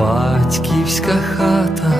Батьківська хата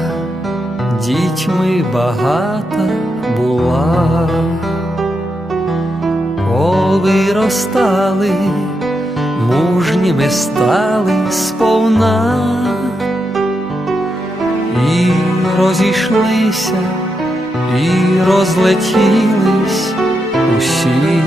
дітьми багата була, повиростали, мужніми стали сповна і розійшлися, і розлетілись усі.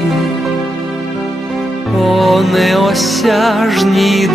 О неосяжній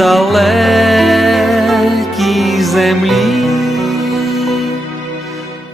землі,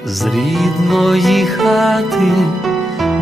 з рідної хати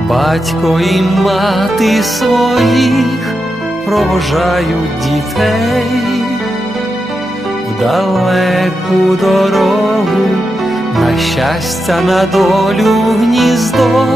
батько і мати своїх провожають дітей в далеку дорогу, на щастя, на долю гніздо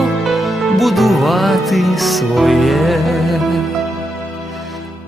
будувати своє.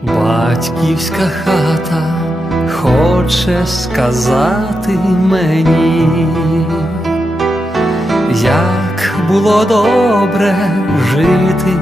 Батьківська хата хоче сказати мені, як було добре жити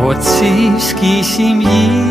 в отцівській сім'ї,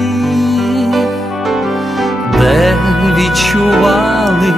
де відчували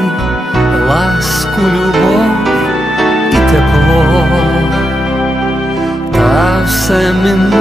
ласку, любов і тепло, та все минуло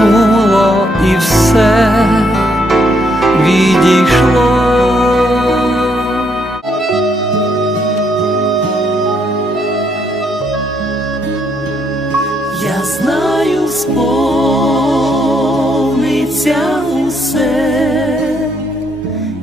сповниться усе,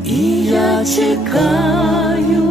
і я чекаю,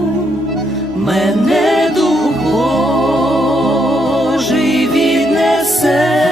мене Дух Божий віднесе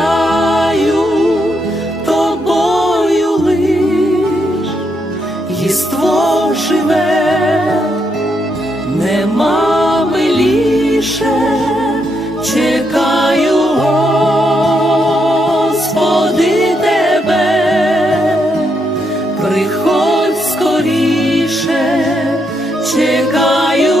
чекаю,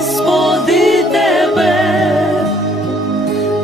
Господи, тебе,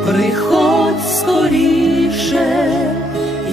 приходь скоріше,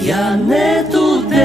я не тутешня,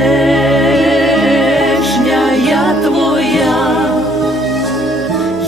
я твоя.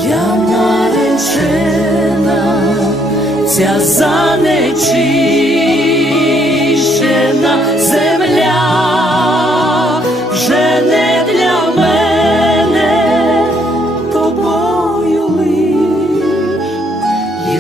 Я наречена, ця занечищена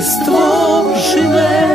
єство живе,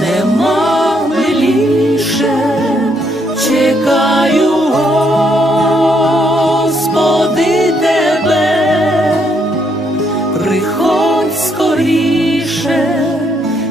нема миліше, чекаю, Господи, тебе, приходь скоріше,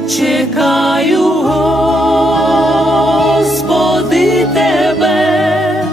чекаю, Господи, тебе,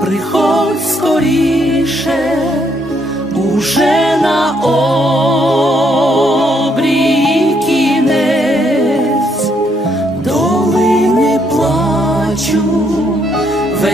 приходь скоріше, уже на обрії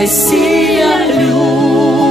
весілля люблячий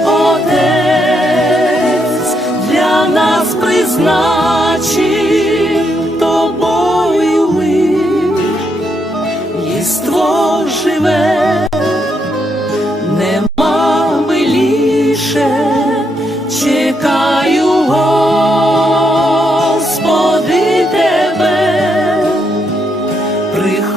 отець для нас призначив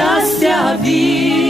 щастя вір.